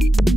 you